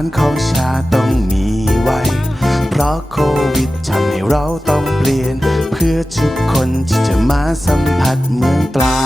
านของชาต้องมีไว้ เพราะโควิดทำให้เราต้องเปลี่ยน เพื่อทุกคนที่จะมาสัมผัสเมืองปลา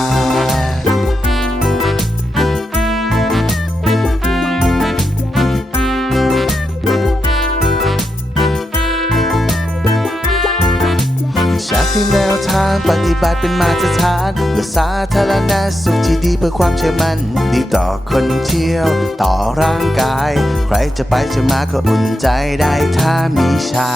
คือแนวทางปฏิบัติเป็นมาตรฐานเพื่อสาธารณสุขที่ดีเพื่อความเชื่อมั่น ดีต่อคนเที่ยว ต่อร่างกาย ใครจะไปจะมาก็อุ่นใจได้ถ้ามีชา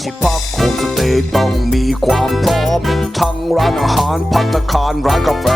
ที่พักโฮมสเตย์ต้องมีความพร้อม ทั้งร้านอาหารพัตคารร้านกาแฟ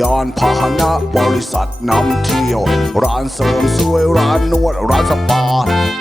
ยานพาหนะบริษัทนำเที่ยว ร้านเสริมสวยร้านนวดร้านสปา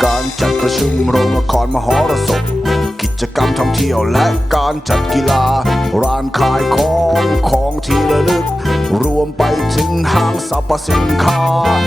การจัดประชุมโรงละครมหรสพกิจกรรม ที่ยวและการจัดกีฬา ร้านขายของของที่ระลึก รวมไปถึงห้างสรรพสินค้า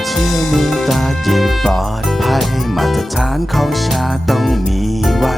เที่ยวเมืองตาดอยิ่างปลอดภัย มาตรฐานของชาต้องมีไว้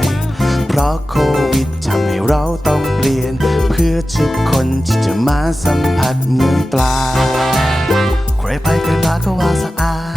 เพราะโควิดทำให้เราต้องเปลี่ยน เพื่อทุกคนที่จะมาสัมผัสเมืองปลา ใครไปใครมาก็ว่าสะอาด